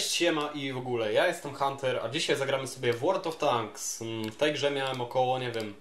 Cześć, siema i w ogóle, ja jestem Hunter, a dzisiaj zagramy sobie w World of Tanks. Mm, W tej grze miałem około, nie wiem,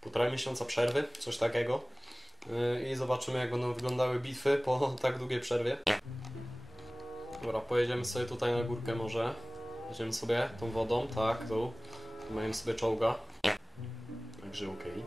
półtora miesiąca przerwy, coś takiego. Yy, I zobaczymy jak będą wyglądały bitwy po tak długiej przerwie. Dobra, pojedziemy sobie tutaj na górkę może. Jedziemy sobie tą wodą, tak, tu. Mamy sobie czołga. Także okej.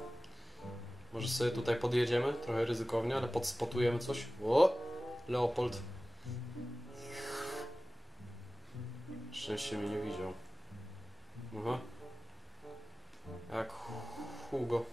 Może sobie tutaj podjedziemy, trochę ryzykownie, ale podspotujemy coś. O! Leopold. Szczęście mnie nie widział. Aha. Jak Hugo.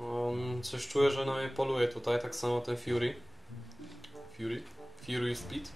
On coś czuję, że na mnie poluje tutaj, tak samo ten Fury. Fury? Fury Speed.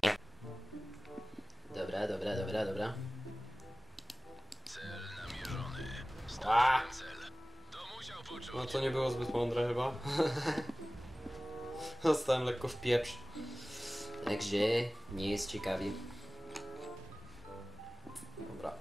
Dobra, dobra, dobra, dobra. A! No to nie było zbyt mądre chyba. Zostałem lekko w pieprz. Także nie jest ciekawie. Dobra.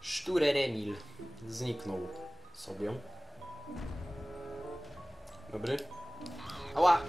Szture Remil zniknął sobie. Dobry. Ała!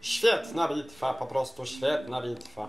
Świetna bitwa, po prostu świetna bitwa.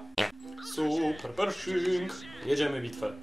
Super Pershing. Jedziemy bitwę.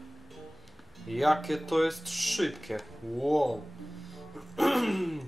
Jakie to jest szybkie. Wow.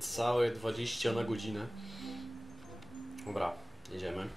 Całe 20 na godzinę. Dobra, jedziemy.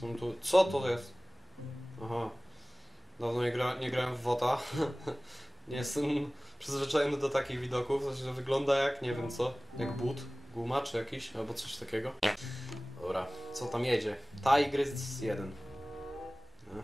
Co, tu, co to jest? Aha. Dawno nie, gra, nie grałem w WOTA. nie jestem przyzwyczajony do takich widoków. To się wygląda jak, nie wiem co, jak but, guma czy jakiś, albo coś takiego. Dobra, co tam jedzie? Tigrys 1. Nie?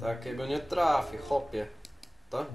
Takiego nie trafię, hopie. Tak?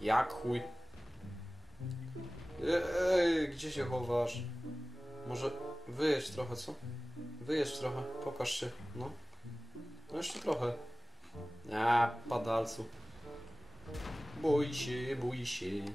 Jak chuj? Ej, gdzie się chowasz? Może wyjedź trochę, co? Wyjedź trochę, pokaż się, no. No jeszcze trochę. A, padalcu. Bój się, bój się. Hmm.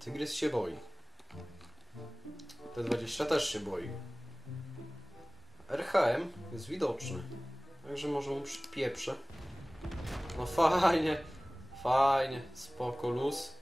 Tygrys się boi. T20 też się boi. RHM jest widoczny. Także może mu przypieprzę. No fajnie, fajnie, spoko, luz.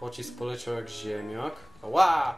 Pocisk poleciał jak ziemniak. Ła!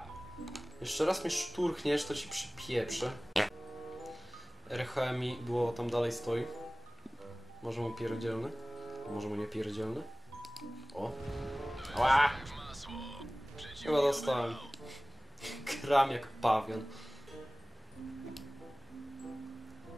Jeszcze raz mnie szturchniesz, to ci przypieprzę. RHMI było tam dalej stoi. Może mu pierdzielny? A może mu nie pierdzielny? O! Ła! Chyba dostałem. Kram jak pawian.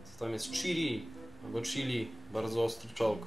Co tam jest? Chili! Albo chili. Bardzo ostry czołg.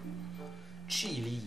Chili.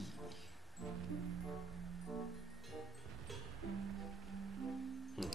Hmm.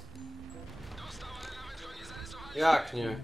Jak nie?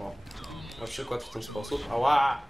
O. Na przykład w ten sposób. Ała!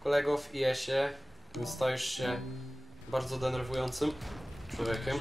Kolego w IS-ie więc stajesz się bardzo denerwującym człowiekiem.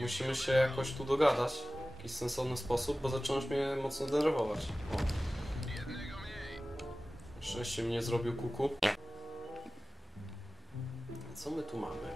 Musimy się jakoś tu dogadać jakiś sensowny sposób, bo zaczynasz mnie mocno denerwować. O. Szczęście mnie zrobił kuku. Co my tu mamy?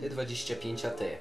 T25AT.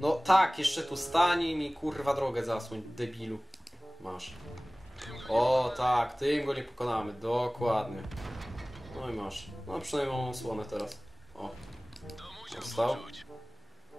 No tak, jeszcze tu stanie mi kurwa drogę zasłoń, debilu. Masz. O tak, tym go nie pokonamy, dokładnie. No i masz. No przynajmniej mam osłonę teraz. O. Dostał.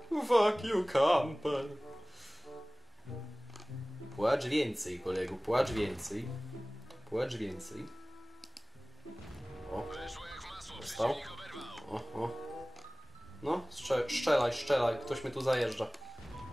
Fuck you, camper. Płacz więcej, kolego, płacz więcej. Płacz więcej. O. Dostał. O, o. No, strze strzelaj, strzelaj. Ktoś mnie tu zajeżdża.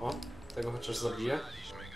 O, tego chociaż zabiję.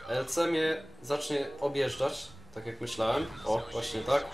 LC mnie zacznie objeżdżać, tak jak myślałem. O, właśnie tak.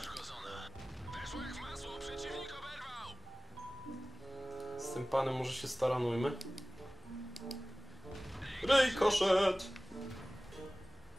Z tym panem może się staranujmy. Rejkoszet!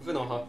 Wynocha.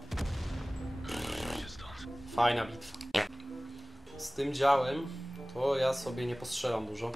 Fajna bitwa. Z tym działem to ja sobie nie postrzelam dużo.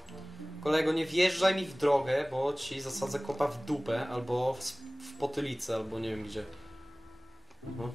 Kolego, nie wjeżdżaj mi w drogę, bo ci zasadzę kopa w dupę, albo w, w potylicę, albo nie wiem gdzie. No.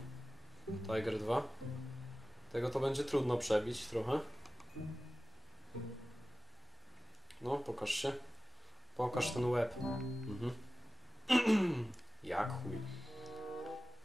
Tiger 2. Tego to będzie trudno przebić trochę. No, pokaż się. Pokaż ten łeb. Mhm. Jak chuj.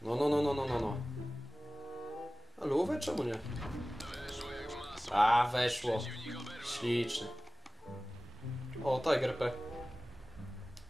No, no, no, no, no, no, no. A? Czemu nie? A, weszło. Ślicznie. O, Tiger P.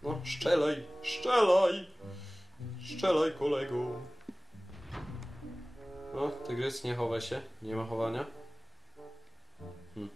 No, szczelaj, szczelaj! Szczelaj, kolego. No, tygrys, nie chowaj się. Nie ma chowania. Hmm.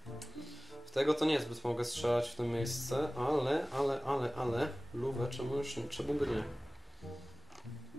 W tego to niezbyt mogę strzelać w tym miejsce, ale, ale, ale, ale... Luwę, czemu już nie? Czemu by nie?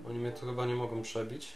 Oni mnie tu chyba nie mogą przebić.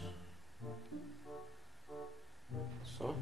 Co?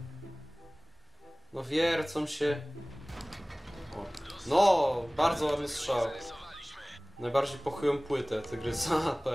No wiercą się. O. No, bardzo ładny strzał. Najbardziej pochyłą płytę tygrysa AP.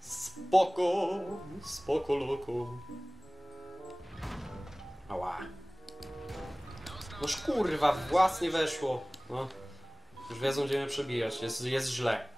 Spoko, spoko loko. Ała. Noż kurwa, własnie weszło. No. Już wiedzą gdzie mnie przebijać, jest, jest źle.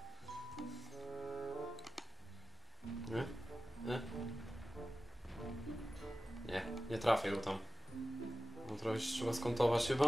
Nie, trafię go tam. No trochę się trzeba skontować chyba.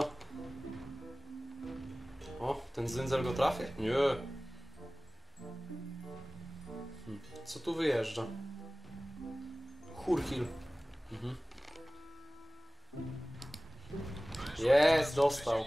O, ten zyndzel go trafię? Nie. Hm. Co tu wyjeżdża? Hurkil. Mhm. Jest, dostał.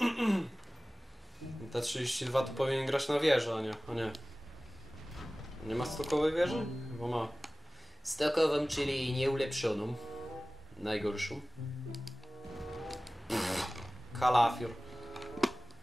T32 tu powinien grać na wieżę, a nie, a nie. Nie ma stokowej wieży? Bo ma. Stokową, czyli nieulepszoną. Najgorszą. Kalafior.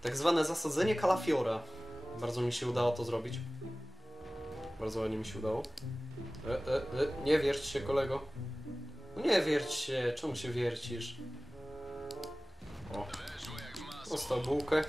Tak zwane zasadzenie kalafiora. Bardzo mi się udało to zrobić. Bardzo ładnie mi się udało. E, e, e, nie wierć się, kolego. No nie wierć się, czemu się wiercisz? O. Dostał bułkę.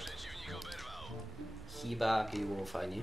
Chyba było fajnie.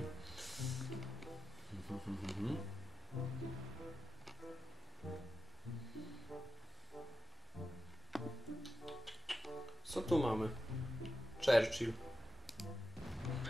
Co tu mamy? Churchill.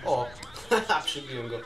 O, haha, przybiłem go.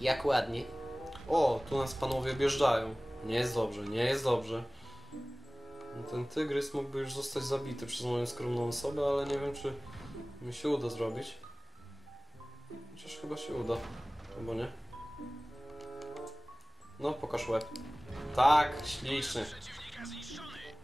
Jak ładnie. O, tu nas panowie objeżdżają. Nie jest dobrze, nie jest dobrze. No Ten tygrys mógłby już zostać zabity przez moją skromną osobę, ale nie wiem, czy mi się uda zrobić. Chociaż chyba się uda. Albo nie? No, pokaż łeb. Tak, ślicznie.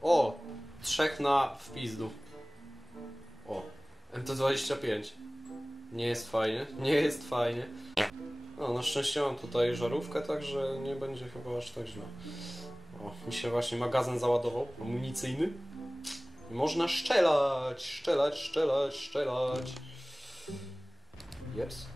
O, trzech na w pizdu. O, MT25. Nie jest fajnie, nie jest fajnie. No, na szczęście mam tutaj żarówkę, także nie będzie chyba aż tak źle. O, mi się właśnie magazyn załadował, amunicyjny. Można szczelać, szczelać, szczelać, szczelać. Jeps.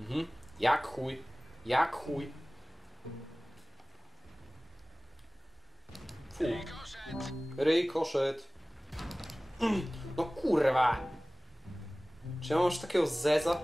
Mhm. Jak chuj, jak chuj. Fu. Rykoszet. No kurwa. Czy ja mam aż takiego zeza?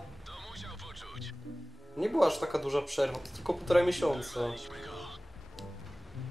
Nie była aż taka duża przerwa, to tylko półtora miesiąca.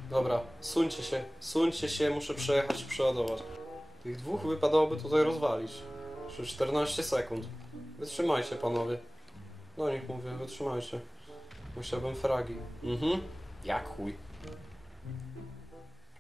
Dobra, suńcie się, suńcie się, muszę przejechać i przeładować. Tych dwóch wypadałoby tutaj rozwalić. Jeszcze 14 sekund. Wytrzymajcie panowie. Do nich mówię, wytrzymajcie. Musiałbym fragi. Mhm. Jak chuj.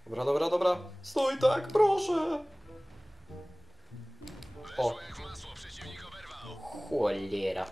Dobra, dobra, dobra. Stój tak, proszę! Cholera.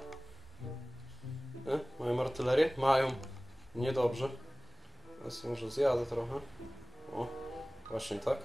E? Mają artylerię? Mają. Niedobrze. Teraz może zjadę trochę. O, właśnie tak.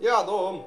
Jadą!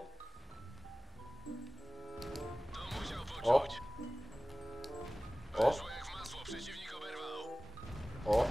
O! O! O!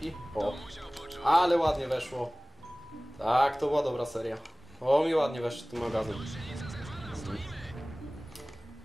I o! Ale ładnie weszło. Tak, to była dobra seria. O, mi ładnie weszł ten magazyn.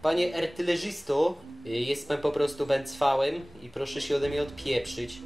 Panie artylerzysto, jest pan po prostu bęcwałem i proszę się ode mnie odpieprzyć.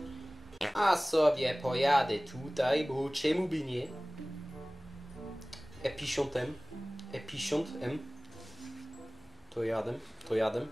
A sobie pojadę tutaj, bo czemu by nie? E50M. E50M. To jadę, to jadę.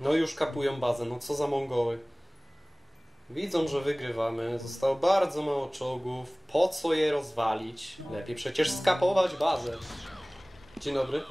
No już kapują bazę, no co za mongoły. Widzą, że wygrywamy. Zostało bardzo mało czołgów. Po co je rozwalić? Lepiej przecież skapować bazę. Dzień dobry.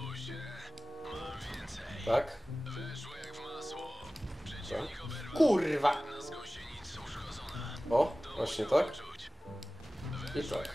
Tak? Tak. Kurwa! O, właśnie tak. I tak.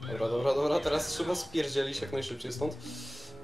Dobra, dobra, dobra, teraz trzeba spierdzielić jak najszybciej stąd.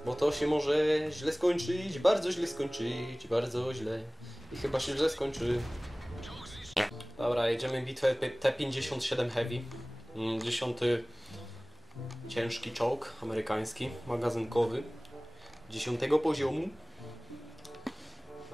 Bo to się może źle skończyć, bardzo źle skończyć, bardzo źle. I chyba się źle skończy. Dobra, jedziemy bitwę P- T-57 Heavy. Mm, Dziesiąty ciężki czołg amerykański, magazynkowy. Dziesiątego poziomu.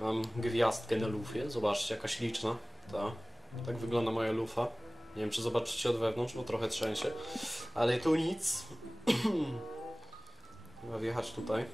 Mam gwiazdkę na lufie, zobaczcie jaka śliczna. Ta. Tak wygląda moja lufa. Nie wiem czy zobaczycie od wewnątrz, bo trochę trzęsie. Ale to nic. Chyba wjechać tutaj.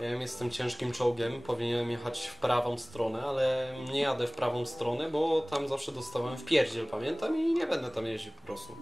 Jestem ciężkim czołgiem, powinienem jechać w prawą stronę, ale nie jadę w prawą stronę, bo tam zawsze dostałem w pierdziel, pamiętam, i nie będę tam jeździł po prostu.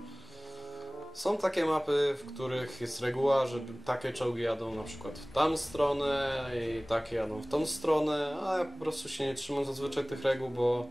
Są takie mapy, w których jest reguła, że takie czołgi jadą na przykład w tam stronę i takie jadą w tą stronę, a ja po prostu się nie trzymam zazwyczaj tych reguł, bo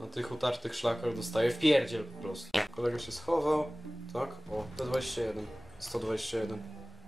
na tych utartych szlakach dostaję w pierdziel po prostu. Kolega się schował, tak? O, T21, 121,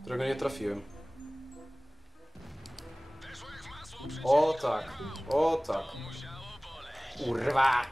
którego nie trafiłem. O tak, o tak. Kurwa!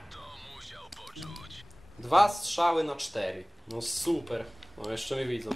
Dwa strzały na cztery. No super. No jeszcze mnie widzą.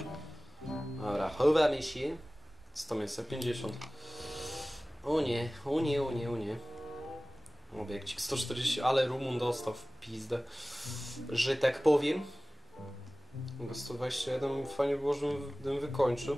Dobra, chowamy się. 100 miejsca, 50. O nie, o nie, o nie, o nie. Obiekcik 140, ale Rumun dostał w pizdę. Że tak powiem. Bo 121 fajnie było, żebym wykończył.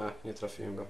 E, nie trafiłem go.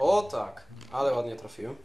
O tak, ale ładnie trafiłem.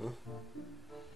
No.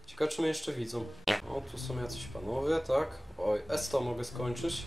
Ciekawe czy mnie jeszcze widzą. O, tu są jacyś panowie, tak? Oj, S100 mogę skończyć.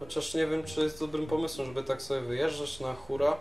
Chociaż nie wiem, czy jest dobrym pomysłem, żeby tak sobie wyjeżdżać na hura.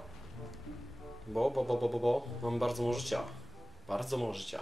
Bo, bo, bo, bo, bo, bo. Mam bardzo mało życia. Bardzo mało życia.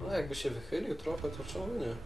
No jakby się wychylił trochę, to czemu nie?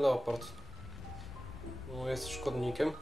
Leopard. No, jest szkodnikiem.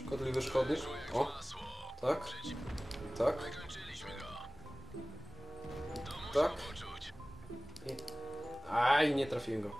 Szkodliwy szkodnik. O, tak. Tak. Tak. Aj, nie trafiłem go.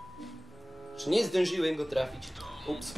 Czy nie zdążyłem go trafić? Ups.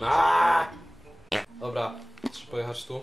Aaaa! Dobra, trzeba pojechać tu.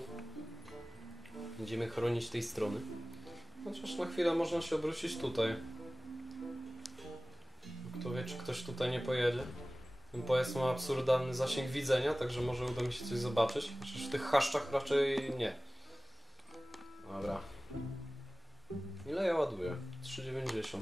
Będziemy chronić tej strony. Chociaż na chwilę można się obrócić tutaj. Kto wie, czy ktoś tutaj nie pojedzie. Ten pojazd ma absurdalny zasięg widzenia, także może uda mi się coś zobaczyć. Chociaż w tych chaszczach raczej nie. Dobra. Ile ja ładuję? 3,90.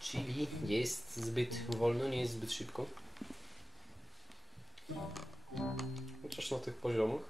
Czyli jest zbyt wolno, nie jest zbyt szybko. Chociaż na tych poziomach.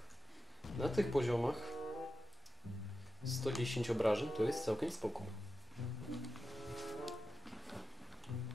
Na tych poziomach 110 obrażeń to jest całkiem spoko.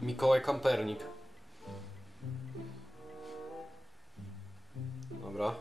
Mikołaj Kampernik. Dobra.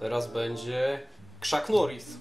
Teraz będzie Krzak Norris.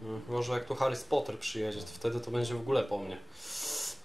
Hmm, Może jak tu Harry Potter przyjedzie, to wtedy to będzie w ogóle po mnie.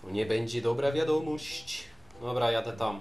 To nie będzie dobra wiadomość. Dobra, jadę tam.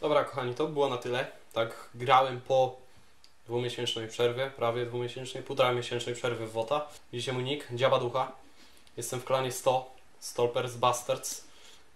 Dobra, kochani, to było na tyle. Tak, grałem po dwumiesięcznej przerwie, prawie dwumiesięcznej, półtora miesięcznej przerwy w WOTA. Widzicie mój nick, Dziaba Ducha. Jestem w klanie 100, Stolpers Bastards.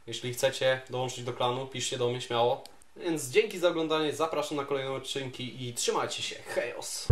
Jeśli chcecie dołączyć do klanu, piszcie do mnie śmiało. Więc dzięki za oglądanie, zapraszam na kolejne odcinki i trzymajcie się. Hejos!